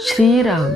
श्रीराम.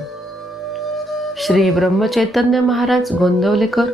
श्री ब्रह्मचैतन्य महाराज गोंदवलेकर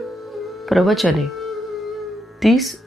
प्रवचने. तीस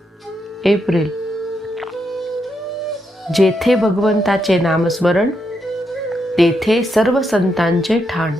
एप्रिल. जेथे भगवंताचे नामस्मरण तेथे सर्व संतांचे ठाण.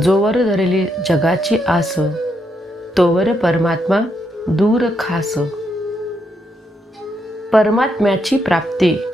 जोवर धरली जगाची आस तोवर परमात्मा दूर खास. परमात्म्याची प्राप्ती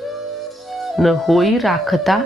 न होई राखता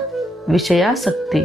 विषयासक्ती.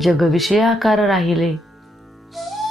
जग विषयाकार राहिले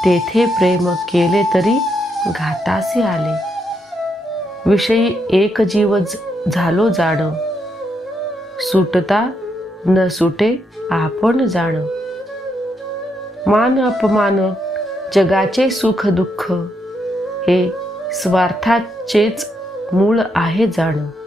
तेथे प्रेम केले तरी घातासे आले. विषयी एक जीव झालो जाण. सुटता न सुटे आपण जाण. मान अपमान जगाचे सुख दुःख हे स्वार्थाचेच मूळ आहे जाणं.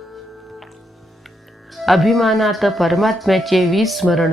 अभिमानात परमात्म्याचे विस्मरण.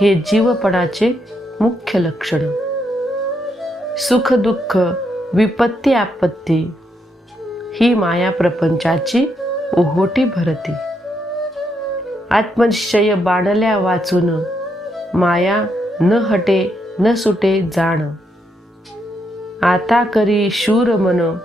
हे जीवपणाचे मुख्य लक्षण. सुख दुःख विपत्ती आपत्ती ही माया प्रपंचाची ओहोटी भरती. आत्मनिश्चय बाणल्या वाचून माया न हटे न सुटे जाण. आता करी शूर मन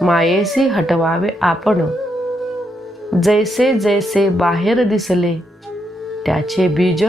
मायेसी हटवावे आपण. जैसे जैसे बाहेर दिसले त्याचे बीज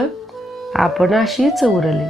आपणाशीच उरले.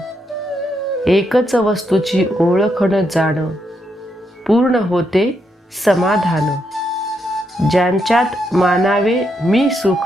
एकच वस्तूची ओळखण जाण पूर्ण होते समाधान. ज्यांच्यात मानावे मी सुख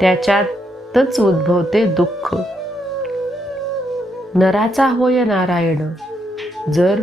त्याच्यातच उद्भवते दुःख. नराचा होय नारायण जर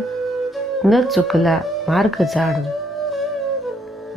न चुकला मार्ग जाण.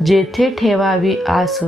जेथे ठेवावी आस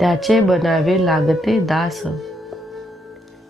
त्याचे बनावे लागते दास.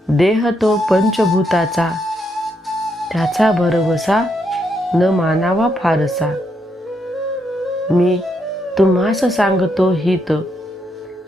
देह तो पंचभूताचा त्याचा भरवसा न मानावा फारसा. मी तुम्हास सांगतो हित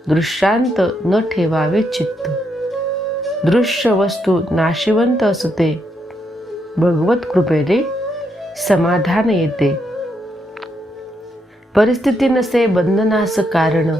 दृश्यांत न ठेवावे चित्त. दृश्य वस्तू नाशिवंत असते भगवत कृपेने समाधान येते. परिस्थिती नसे बंधनास कारण.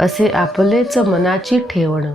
असे आपलेच मनाची ठेवण.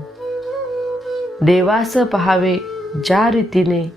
देवास पहावे ज्या रीतीने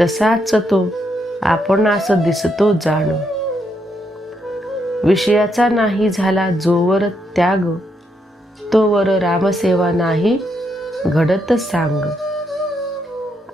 तसाच तो आपणास दिसतो जाण. विषयाचा नाही झाला जोवर त्याग तोवर रामसेवा नाही घडत सांग.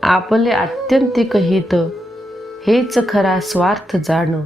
आपले आत्यंतिक हित हेच खरा स्वार्थ जाण.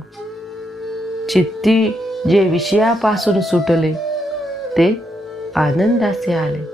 चित्ती जे विषयापासून सुटले ते आनंदाचे आले.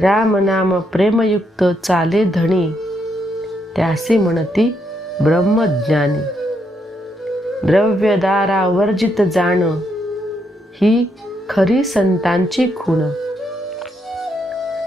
राम नाम प्रेमयुक्त चाले धणी त्यासे म्हणती ब्रह्मज्ञानी. द्रव्यदारा वर्जित जाण ही खरी संतांची खूण.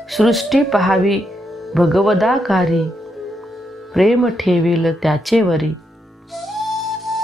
सृष्टी पहावी भगवदाकारी प्रेम ठेवील त्याचे वरी.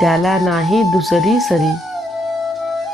त्याला नाही दुसरी सरी.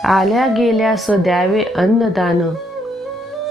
आल्या गेल्यास द्यावे अन्नदान.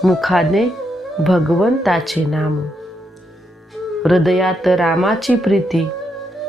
मुखाने भगवंताचे नाम. हृदयात रामाची प्रीती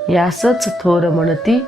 यासच थोर म्हणती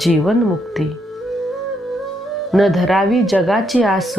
जीवनमुक्ती. न धरावी जगाची आस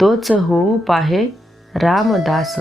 तोच होऊ पाहे रामदास.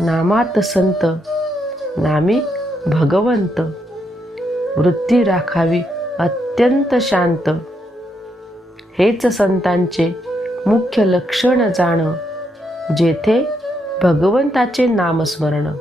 नामात संत नामी भगवंत. वृत्ती राखावी अत्यंत शांत. हेच संतांचे मुख्य लक्षण जाण जेथे भगवंताचे नामस्मरण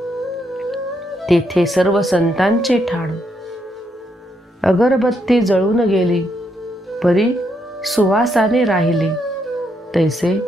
तेथे सर्व संतांचे ठाण. अगरबत्ती जळून गेली परी सुवासाने राहिली. तैसे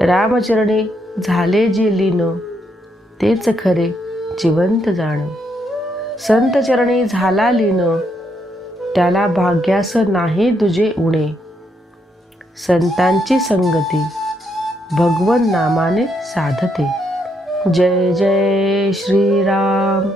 रामचरणी झाले जे लीन तेच खरे जिवंत जाणं. संत चरणी झाला लीन. त्याला भाग्यास नाही तुझे उणे. संतांची संगती भगवन नामाने साधते. जय जय श्रीराम.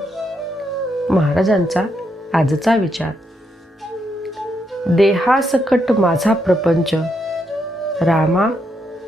महाराजांचा आजचा विचार. देहासकट माझा प्रपंच. रामा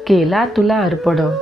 केला तुला अर्पण.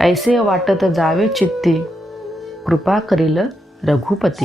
ऐसे वाटत जावे चित्ती. कृपा करील रघुपती.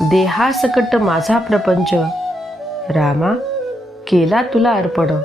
देहासकट माझा प्रपंच. रामा केला तुला अर्पण.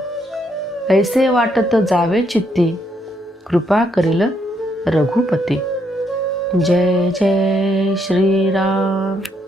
ऐसे वाटत जावे चित्ती. कृपा करील रघुपती. जय जय श्रीराम.